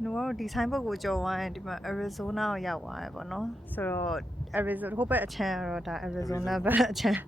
။หนูကတော့ဒီဆိုင်ဘက်ကိုကြော်ဝိုင်းဒီမှာ Arizona ကိုရောက်သွားတယ်ပေါ့နော်။ဆိုတော့ Arizona ဟိုဘက်အချမ်းကတော့ဒါ Arizona ဘက်အချမ်း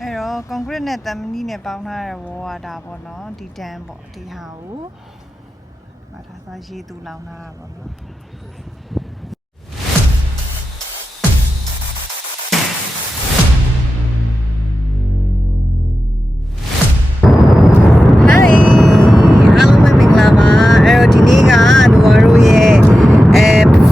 အဲ့တော့ concrete နဲ့တမနီနဲ့ပေါင်းထားတဲ့ wall ကဒါပေါ့နော်ဒီ dam ပေါ့ဒီဟာကိုမဒါဆိုရေတူလောင်ထားတာပေါ့နော်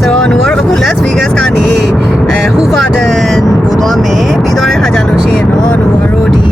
ဆိုတော့နူဝါတို့အခု Las Vegas ကနေအဲ Hooverden ကိုသွားမယ်ပြီးသွားတဲ့ခါကျလို့ရှိရင်တော့နူဝါတို့ဒီ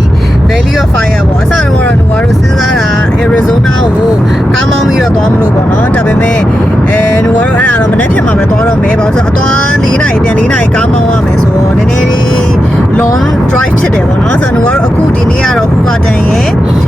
Valley of Fire ပေါ့အစတော့ကတော့နူဝါတို့စဉ်းစားတာ Arizona ကိုကားမောင်းပြီးတော့သွားမလို့ပေါ့နော်ဒါပေမဲ့အဲနူဝါတို့အဲ့ဒါတော့မနေ့ဖြစ်မှာပဲသွားတော့မယ်ဘာလို့ဆိုတော့အသွား၄နာရီပြန်၄နာရီကားမောင်းရမယ်ဆိုတော့နည်းနည်းလေး long drive ဖြစ်တယ်ပေါ့နော်ဆိုတော့နူကတော့အခုဒီနေ့ကတော့ Hooverden ရဲ့အဲ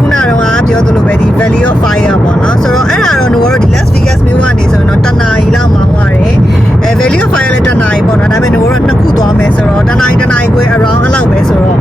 ခုနကတော့ပြောသလိုပဲဒီ Valley of Fire ပေါ့နော်ဆိုတော့အဲ့ဒါတော့နူကတော့ဒီ Las Vegas မြို့ကနေဆိုရင်တော့တနာရီလောက်မောင်းရတယ်အဲ Valley of Fire လည်းတနာရီပေါ့နော်ဒါပေမဲ့နူကတော့နှစ်ခုသွားမယ်ဆိုတော့တနာရီတနာရီခွဲ around အဲ့လောက်ပဲဆိုတော့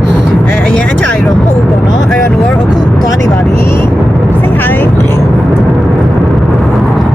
အဲအရင်အကြာကြီးတော့မဟုတ်ဘူးပေါ့နော်အဲ့တော့နူကတော့အခုသွားနေပါပြီ say hi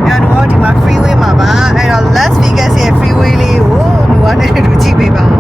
အဲ့တော့ဒီမှာ freeway မှာပါအဲ့တော့ Las Vegas ရဲ့ freeway လေးကိုနူကနဲ့တူကြည့်ပေးပါဦး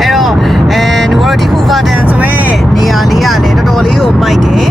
အဲ့တော့အဲနူကတော့ဒီ Hooverden ဆိုရဲနေရာလေးကလည်းတော်တော်လေးကိုမိုက်တယ်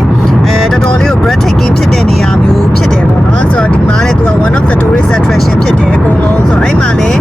အဲတော်တော်လေးကို breathtaking ဖြစ်တဲ့နေရာမျိုးဖြစ်တယ်ပေါ့နော်ဆိုတော့ဒီမှာလည်းသူက one of the tourist attraction ဖြစ်တယ်အကုန်လုံးဆိုတော့အဲ့မှာလည်း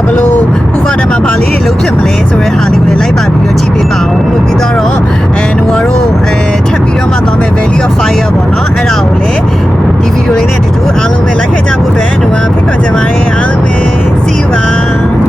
နူကဘလို့ Hooverden မှာဗာလေးတွေလုပ်ဖြစ်မလဲဆိုတဲ့ဟာလေးကိုလည်းလိုက်ပါပြီးတော့ကြည့်ပေးပါအောင်လို့ပြီးတော့အဲနူကတော့အဲထပ်ပြီးတော့မှသွားမယ် Valley of Fire ပေါ့နော်အဲ့ဒါကိုလည်းဒီဗီဒီယိုလေးနဲ့အတူတူအားလုံးပဲလိုက်ခဲ့ကြဖို့အတွက်နူကဖိတ်ခေါ်ချင်ပါတယ်အားလုံးပဲ see you ပါ See ya. ဟို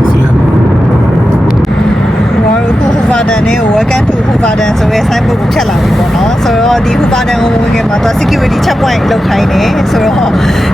အခု Hooverden နဲ့ Welcome to Hooverden ဆိုရဲ sign board ကိုဖြတ်လာပြီပေါ့နော်ဆိုတော့ဒီ Hooverden ကိုဝင်ခဲ့မှာတော့ security checkpoint လောက်ခိုင်းတယ်ဆိုတော့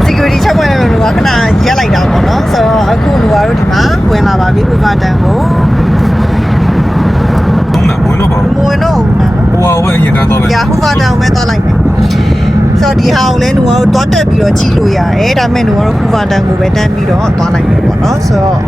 security checkpoint လို့လူကခဏရက်လိုက်တာပေါ့နော်ဆိုတော့အခုလူကတော့ဒီမှာဝင်လာပါပြီ Hooverden ကိုလုံးနာဝင်တော့ပါမဝင်တော့ဘူးနော်ဟိုဟာဘယ်အရင်တန်းတော့လဲညာ Hooverden ကိုပဲသွားလိုက်မယ်ဆိုတော့ဒီဟာကိုလည်းလူကတော့တွားတက်ပြီးတော့ကြည့်လို့ရတယ်ဒါပေမဲ့လူကတော့ Hooverden ကိုပဲတန်းပြီးတော့သွားလိုက်မယ်ပေါ့နော်ဆိုတော့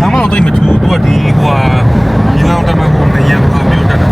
ဘာမှတော့တိတ်မထူးသူကဒီဟိုဟာဒီ လောက်တမန်ကိုနေရမှာမျိုးတက်တာ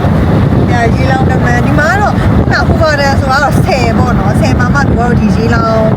ညာရေလောင်းတမန်ဒီမှာကတော့ခုနဟူဗာဒန်ဆိုတော့10ပေါ့နော်10မှာမှသူတို့ဒီရေလောင်း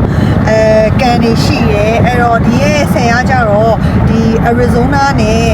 အဲကန်နေရှိရဲအဲ့တော့ဒီရဲ့10ကကြတော့ဒီ Arizona နဲ့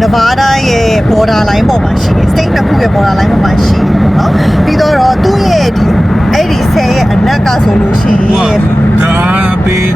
Nevada ရဲ့ border line ပေါ်မှာရှိတယ် state နှစ်ခုရဲ့ border line ပေါ်မှာရှိတယ်ပေါ့နော်ပြီးတော့တော့သူ့ရဲ့ဒီအဲ့ဒီ10ရဲ့အနက်ကဆိုလို့ရှိဟိုရင်ဟာဒါပေး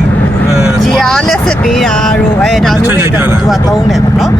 အဲဂျီအားလက်စစ်ပေးတာတို့အဲဒါမျိုးတွေတော့သူကသုံးတယ်ပေါ့နော်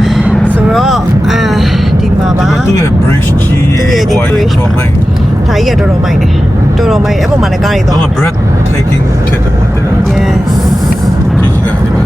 ဆိုတော့အဲဒီမှာပါသူ့ရဲ့ bridge ကြီးသူ့ရဲ့ဒီဟို bridge ဟာမိုင်းဒါကြီးကတော်တော်မိုက်တယ်တော်တော်မိုက်တယ်အဲ့ပေါ်မှာလည်းကားတွေတော့တော့ breath taking ဖြစ်တယ်ပေါ့တဲ့ yes ကြီးကြီးလာဒီမှာ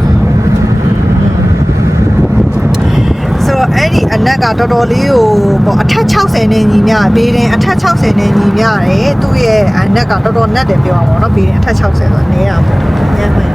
ဆိုတော့အဲ့ဒီအနက်ကတော်တော်လေးကိုပေါ့အထက်60နဲ့ညီမျှဘေးရင်အထက်60နဲ့ညီမျှတယ်သူ့ရဲ့အနက်ကတော်တော်နက်တယ်ပြောအောင်ပေါ့နော်ဘေးရင်အထက်60ဆိုတော့နေရပေါ့ညံ့မှန်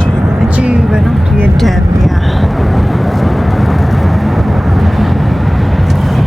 ကြီးအကြီးပဲနော်ဒီရဲ့ dam ကြီး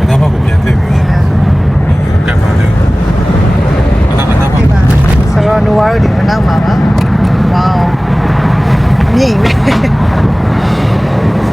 နောက် ဘက်ကိုပြန်သိပြီကင်မရာလေးအနာအနာဘဒီပါဆိုတော့ Nova တို့ဒီမနောက်ပါပါဝေါမြင့်ပဲဆို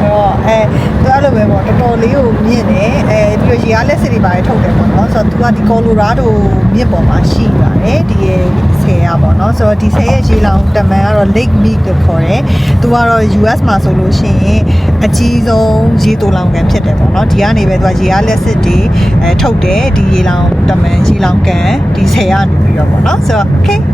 တော့အဲသူအဲ့လိုပဲပေါ့တော်တော် လေးကိုမြင့်တယ်အဲပြီးတော့ရေအားလက်စစ်တွေပါထုတ်တယ်ပေါ့နော်ဆိုတော့သူကဒီ Colorado မြင့်ပေါ်မှာရှိပါတယ်ဒီရဲ့ဆယ်ရပေါ့နော်ဆိုတော့ဒီဆယ်ရဲ့ရေလောင်တမန်ကတော့ Lake Mead လို့ခေါ်တယ်သူကတော့ US မှာဆိုလို့ရှိရင်အကြီးဆုံးရေတူလောင်ကန်ဖြစ်တယ်ပေါ့နော်ဒီကနေပဲသူကရေအားလက်စစ်တွေအဲထုတ်တယ်ဒီရေလောင်တမန်ရေလောင်ကန်ဒီဆယ်ကနေပြီးတော့ပေါ့နော်ဆိုတော့ okay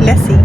let's see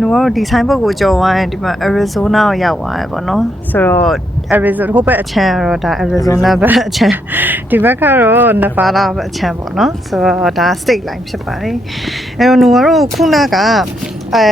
နူကတော့ဒီဆိုင်ဘက်ကိုကြော်ဝိုင်းဒီမှာ Arizona ကိုရောက်သွားတယ်ပေါ့နော်ဆိုတော့ Arizona ဟိုဘက်အချမ်းကတော့ဒါ Arizona ဘက်အချမ်းဒီဘက်ကတော့ Nevada ဘက်အချမ်းပေါ့နော်ဆိုတော့ဒါ state line ဖြစ်ပါတယ်အဲ့တော့နူကတော့ခုနကအဲ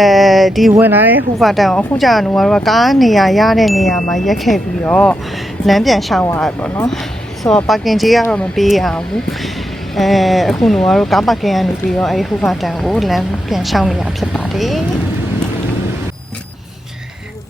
ဒီဝင်လာတဲ့ Hoover တန်အခုကြာနူကတော့ကားနေရာရတဲ့နေရာမှာရက်ခဲ့ပြီးတော့လမ်းပြန်ရှောင်းသွားတယ်ပေါ့နော်ဆိုတော့ parking ကြီးကတော့မပေးရဘူးအဲအခုနူကတော့ကား parking ကနေပြီးတော့အဲဒီ Hoover တန်ကိုလမ်းပြန်ရှောင်းနေတာဖြစ်ပါတယ်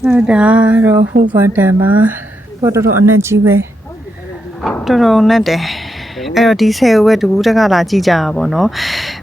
အဲ့ဒါတော့ဟူဗာတန်ပါ တော်တော်အနက်ကြီးပဲတော်တော်နက်တယ်အဲ့တော့ဒီဆယ်ကိုပဲတကူးတက်ကလာကြည့်ကြတာပေါ့နော်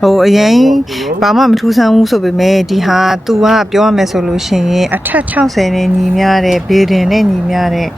ဟိုအရင်ဘာမှမထူးဆန်းဘူးဆိုပေမဲ့ဒီဟာ तू ကပြောရမယ်ဆိုလို့ရှိရင်အထက်60နဲ့ညီမျှတဲ့ဘေဒင်နဲ့ညီမျှတဲ့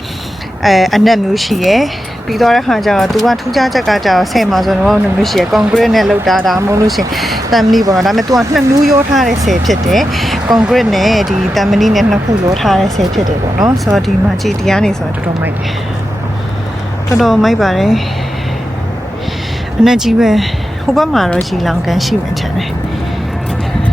အဲအနက်မျိုးရှိရယ်ပြီးတော့တဲ့ခါကျတော့သူကထူးခြားချက်ကကျတော့ဆယ်မှာဆိုတော့နှစ်မျိုးရှိရယ်ကွန်ကရစ်နဲ့လောက်တာဒါမှမဟုတ်လို့ရှရင်တမ်မနီပေါ့နော်ဒါပေမဲ့သူကနှစ်မျိုးရောထားတဲ့ဆယ်ဖြစ်တယ်ကွန်ကရစ်နဲ့ဒီတမ်မနီနဲ့နှစ်ခုရောထားတဲ့ဆယ်ဖြစ်တယ်ပေါ့နော်ဆိုတော့ဒီမှာကြည့်တရားနေဆိုတော့တော်တော်မိုက်တယ်တော်တော်မိုက်ပါတယ်အနက်ကြီးပဲဟိုဘက်မှာတော့ရှီလောင်ကန်ရှိမှန်တယ်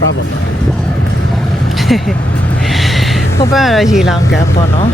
problem ဟိုဘက်ကတော့ရေလောင်ကန်ပေါ့နော်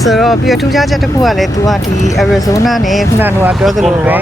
ဆိုတော့ပြီးတော့ထူးခြားချက်တစ်ခုကလည်း तू ကဒီ Arizona နဲ့ခုနကပြောသလိုပဲ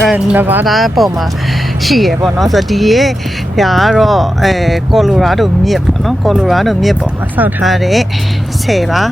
အဲ Nevada ပေါ်မှာရှိရပေါ့နော်ဆိုတော့ဒီရဲ့ညာကတော့အဲ Colorado မြစ်ပေါ့နော် Colorado မြစ်ပေါ်မှာစောက်ထားတဲ့ဆယ်ပါ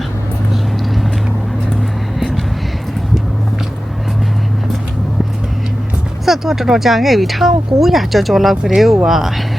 ဆက်တော့တော်တော်ကြာခဲ့ပြီ1900ကျော်ကျော်လောက်ကလေးက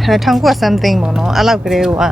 အဲ1900 something ပေါ့နော်အဲ့လောက်ကလေးက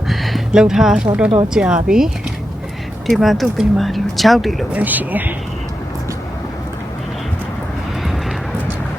လှုပ်ထားဆိုတော့တော်တော်ကြာပြီဒီမှာသူ့ပေးမှာတော့ကြောက်တယ်လို့ပဲရှိရယ်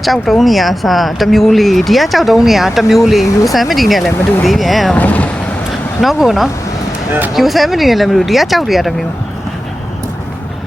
ကြောက်တုံးနေရစားတစ်မျိုးလေးဒီကကြောက်တုံးနေရတစ်မျိုးလေးယူဆမ်မတီနဲ့လည်းမတူသေးပြန်နော်ကိုနော်ယူဆမ်မတီနဲ့လည်းမတူဒီကကြောက်တွေကတစ်မျိုး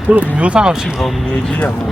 သူတို့မျိုးစားရှိအောင်မြေကြီးရဟို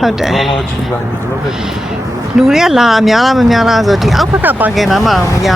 ဟုတ်တယ်လောလောကြီးပါမြေလောကကြီးလူတွေကလာအများလားမများလားဆိုဒီအောက်ဘက်ကပါကင်နားမှာမရ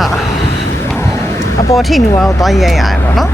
အပေါ်ထိနူအောင်သွားရရရတယ်ပေါ့နော်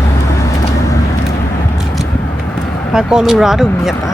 ဟာကောလိုရာဒိုမြစ်ပါ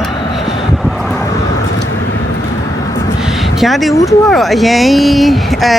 ရာသီဥတုကတော့အရင်အဲ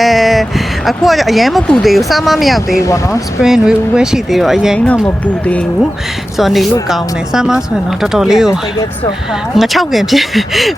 အခုကအရင်မပူသေးဘူးစမ်းမမရောက်သေးဘူးပေါ့နော် spring တွေဥပဲရှိသေးတော့အရင်တော့မပူသေးဘူးဆိုတော့နေလို့ကောင်းတယ်စမ်းမဆိုရင်တော့တော်တော်လေးကို they get so high ငါ6ကင်ဖြစ်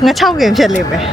ငါ6ကင်ဖြစ်လိမ့်မယ်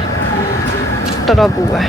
တော်တော်ပူပါ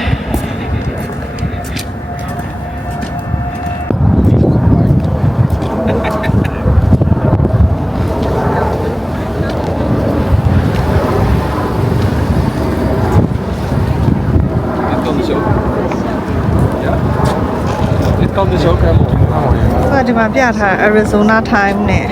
ဆိုတော့ဒီမှာပြထား Arizona time နဲ့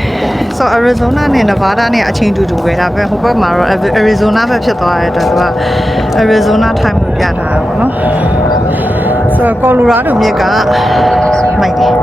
ဆိုတော့ Arizona နဲ့ Nevada နဲ့အချိန်တူတူပဲဒါပေမဲ့ဟိုဘက်မှာတော့ Arizona ဘက်ဖြစ်သွားတဲ့အတွက်သူက Arizona time ကိုပြထားတာပေါ့နော်ဆိုတော့ Colorado မြစ်ကမိုက်တယ်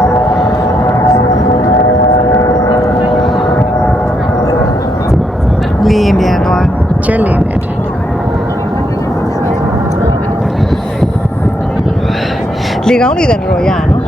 လေကောင်းနေတယ်တော်တော်ရရနော်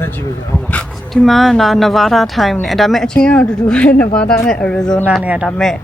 လက်ကြီးပဲဟောင်းပါ ဒီမှာနာ Nevada time နဲ့ဒါပေမဲ့အချင်းကတော့အတူတူပဲ Nevada နဲ့ Arizona နဲ့ဒါပေမဲ့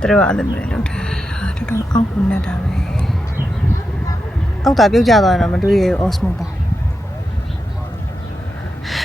သူတို့ကအဲ့လိုမျိုးလုပ်တာဟာတော်တော်အောက်ကိုနဲ့တာပဲအောက်တာပြုတ်ကြသွားရင်တော့မတွေ့ရဘူး Osmo ပါ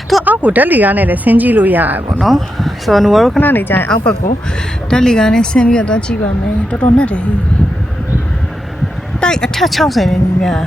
သူအောက်ကိုဓာတ်လီကားနဲ့လည်းဆင်းကြည့်လို့ရတယ်ပေါ့နော်ဆိုတော့နူဝါတို့ခဏနေကြရင်အောက်ဘက်ကိုဓာတ်လီကားနဲ့ဆင်းပြီးတော့သွားကြည့်ပါမယ်တော်တော်နဲ့တယ်တိုက်အထက်60နဲ့ညီများ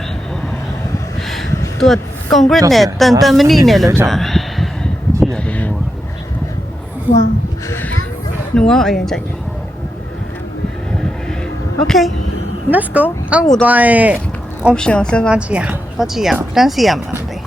သူက concrete နဲ့တန်တန်မဏိနဲ့လုပ်တာကြည့်ရတယ်မျိုး ဝါနူအောင်အရင်ကြိုက်တယ် Okay let's go အောက်ကိုသွားတဲ့ option ကိုစဉ်းစားကြည့်အောင်သွားကြည့်အောင်တန်းစီရမှာမသိ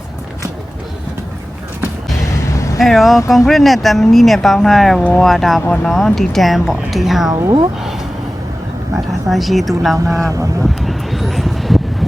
အဲ့တော့ concrete နဲ့တမ်မနီနဲ့ပေါင်းထားတဲ့ wall ကဒါပေါ့နော်ဒီ dam ပေါ့ဒီဟာကိုမထားစားရေးသူလောင်ထားတာပေါ့နော်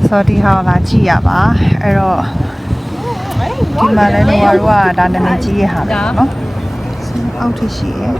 ဆိုတော့ဒီဟာကိုလာကြည့်ရပါအဲ့တော့ဒီမှာလည်းနူတို့ကဒါနာမည်ကြီးရဲ့ဟာပဲပေါ့နော် အောက်ထိရှိရယ်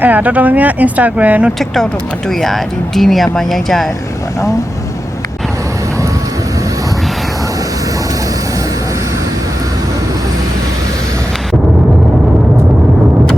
အဲ့ဒါတော်တော်များများ Instagram တို့ TikTok တို့မှာတွေ့ရတယ်ဒီဒီနေရာမှာရိုက်ကြရတယ်လို့ပေါ့နော်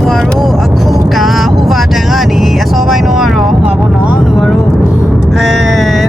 ဟိုတို့အခုကဟိုဗာတန်ကနေအစောပိုင်းတော့ကတော့ဟိုပါပေါ့နော်ဟိုတို့အဲ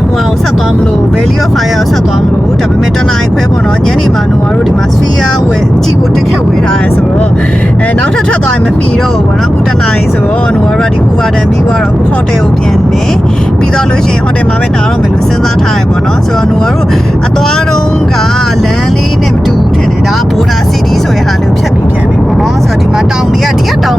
ဟိုဟာကိုဆက်သွား မလို့ Valley of Fire ဆက်သွားမလို့ ဒါပေမဲ့တနင်္လာခွဲပေါ့နော်ညနေမှာတော့တို့ဒီမှာ Sphere ဝယ်ကြည့်ကိုတက်ခက်ဝယ်ထားရဲဆိုတော့အဲနောက်ထပ်ထပ်သွားရင်မမီတော့ဘူးပေါ့နော်ခုတနင်္လာဆိုတော့တို့ကတော့ဒီကူဝါဒန်ပြီးတော့ဟိုတယ်ကိုပြန်မယ်ပြီးတော့လို့ရှိရင်ဟိုတယ်မှာပဲနားတော့မယ်လို့စဉ်းစားထားရပေါ့နော်ဆိုတော့တို့ကတော့အသွားတော့ကလမ်းလေးနဲ့မတူဘူးထင်တယ်ဒါက Border City ဆိုတဲ့ဟာလေးကိုဖြတ်ပြီးပြန်ပြီပေါ့နော်ဆိုတော့ဒီမှာတောင်တွေကဒီကတောင်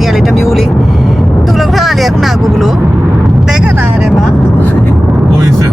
တွေကလေတစ်မျိုးလေးသူလောက်ထားတယ်ခုနကကိုဘလို့တဲခဏရတယ်မှာ ဟိုးစက်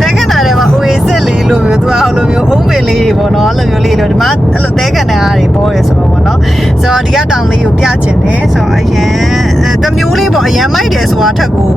တဲခဏထဲမှာ oasis လေးလိုမျိုးသူကဟိုလိုမျိုးအုံးပင်လေးတွေပေါ့နော်အဲ့လိုမျိုးလေးလို့ဒီမှာအဲ့လိုတဲခဏအားတွေပေါ်ရဆိုတော့ပေါ့နော်ဆိုတော့ဒီကတောင်လေးကိုပြချင်တယ်ဆိုတော့အရန်အဲတစ်မျိုးလေးပေါ့အရန်မိုက်တယ်ဆိုတာထက်ကို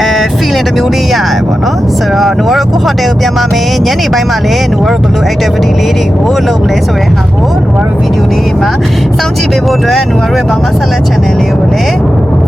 အဲ feeling တစ်မျိုးလေးရရပေါ့နော်ဆိုတော့หนูတို့ကို hotel ကိုပြန်มาမယ်ညနေပိုင်းမှာလည်းหนูတို့ဘယ်လို activity လေးတွေကိုလုပ်မလဲဆိုတဲ့ဟာကိုหนูတို့ video လေးတွေမှာစောင့်ကြည့်ပေးဖို့အတွက်หนูတို့ရဲ့ဘာမှဆက်လက် channel လေးကိုလည်း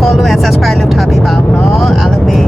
follow and subscribe လုပ်ထားပေးပါအောင်เนาะအားလုံးပဲ